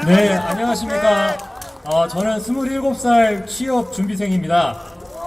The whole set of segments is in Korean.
네, 안녕하십니까. 어, 저는 27살 취업 준비생입니다.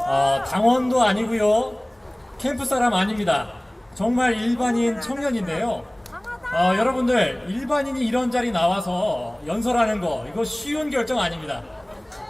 어, 당원도 아니고요. 캠프 사람 아닙니다. 정말 일반인 청년인데요. 어, 여러분들, 일반인이 이런 자리 나와서 연설하는 거, 이거 쉬운 결정 아닙니다.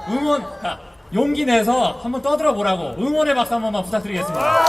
응원, 자, 용기 내서 한번 떠들어 보라고 응원의 박수 한 번만 부탁드리겠습니다.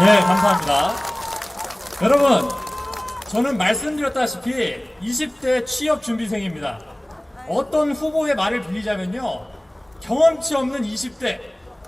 네, 감사합니다. 여러분, 저는 말씀드렸다시피 20대 취업 준비생입니다. 어떤 후보의 말을 빌리자면요. 경험치 없는 20대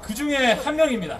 그 중에 한 명입니다.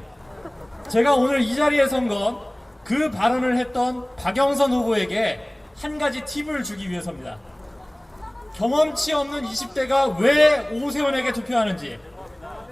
제가 오늘 이 자리에 선 건 그 발언을 했던 박영선 후보에게 한 가지 팁을 주기 위해서입니다. 경험치 없는 20대가 왜 오세훈에게 투표하는지,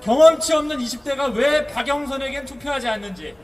경험치 없는 20대가 왜 박영선에겐 투표하지 않는지,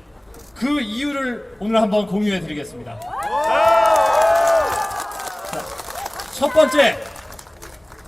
그 이유를 오늘 한번 공유해 드리겠습니다. 첫 번째,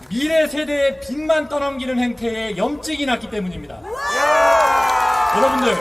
미래 세대의 빚만 떠넘기는 행태에 염증이 났기 때문입니다. 여러분들,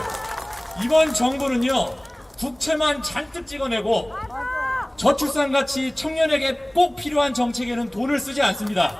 이번 정부는요, 국채만 잔뜩 찍어내고 저출산같이 청년에게 꼭 필요한 정책에는 돈을 쓰지 않습니다.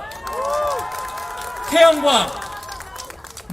태양광,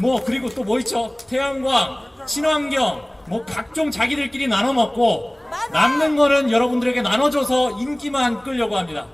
뭐 그리고 또 뭐 있죠? 태양광, 친환경, 뭐 각종 자기들끼리 나눠 먹고 남는 거는 여러분들에게 나눠줘서 인기만 끌려고 합니다.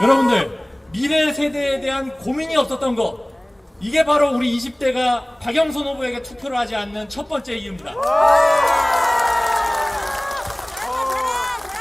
여러분들 미래 세대에 대한 고민이 없었던 거 이게 바로 우리 20대가 박영선 후보에게 투표를 하지 않는 첫 번째 이유입니다.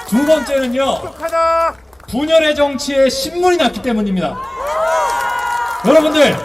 두 번째는요. 분열의 정치에 신물이 났기 때문입니다. 여러분들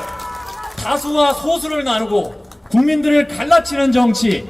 다수와 소수를 나누고 국민들을 갈라치는 정치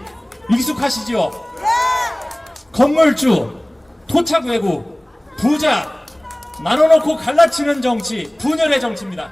익숙하시죠? 건물주, 토착 외국, 부자 나눠놓고 갈라치는 정치 분열의 정치입니다.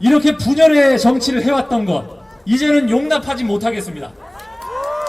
이렇게 분열의 정치를 해왔던 것 이제는 용납하지 못하겠습니다.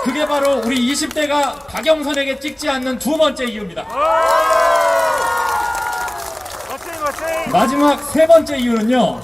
그게 바로 우리 20대가 박영선에게 찍지 않는 두 번째 이유입니다. 마지막 세 번째 이유는요.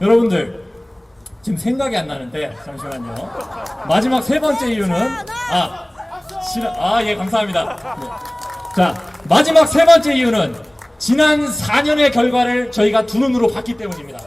여러분들 지금 생각이 안 나는데 잠시만요. 마지막 세 번째 이유는 아 싫어 아 예 감사합니다. 네. 자 마지막 세 번째 이유는 지난 4년의 결과를 저희가 두 눈으로 봤기 때문입니다.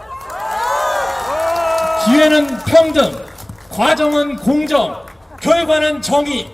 기회는 평등, 과정은 공정, 결과는 정의.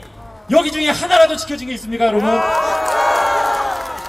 여기 중에 하나라도 지켜진 게 있습니까, 여러분?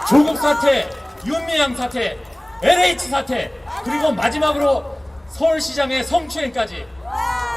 조국 사태, 윤미향 사태, LH 사태, 그리고 마지막으로 서울시장의 성추행까지.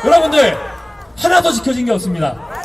여러분들, 하나도 지켜진 게 없습니다.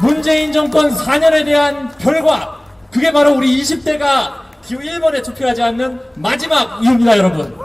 문재인 정권 4년에 대한 결과, 그게 바로 우리 20대가 기호 1번에 투표하지 않는 마지막 이유입니다, 여러분.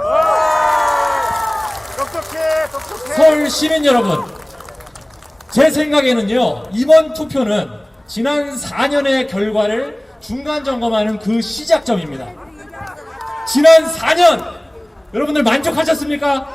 똑똑해 똑똑해. 서울 시민 여러분, 제 생각에는요, 이번 투표는 지난 4년의 결과를 중간 점검하는 그 시작점입니다. 지난 4년, 여러분들 만족하셨습니까?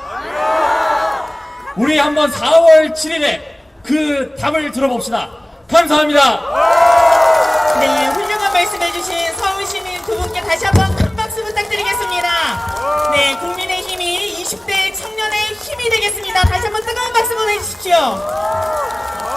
우리 한번 4월 7일에 그 답을 들어봅시다. 감사합니다. 네, 훌륭한 말씀해주신 서울시민 두 분께 다시 한번 큰 박수 부탁드리겠습니다. 네, 국민의 힘이 20대 청년의 힘이 되겠습니다. 다시 한번 뜨거운 박수 보내주십시오.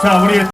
자, 우리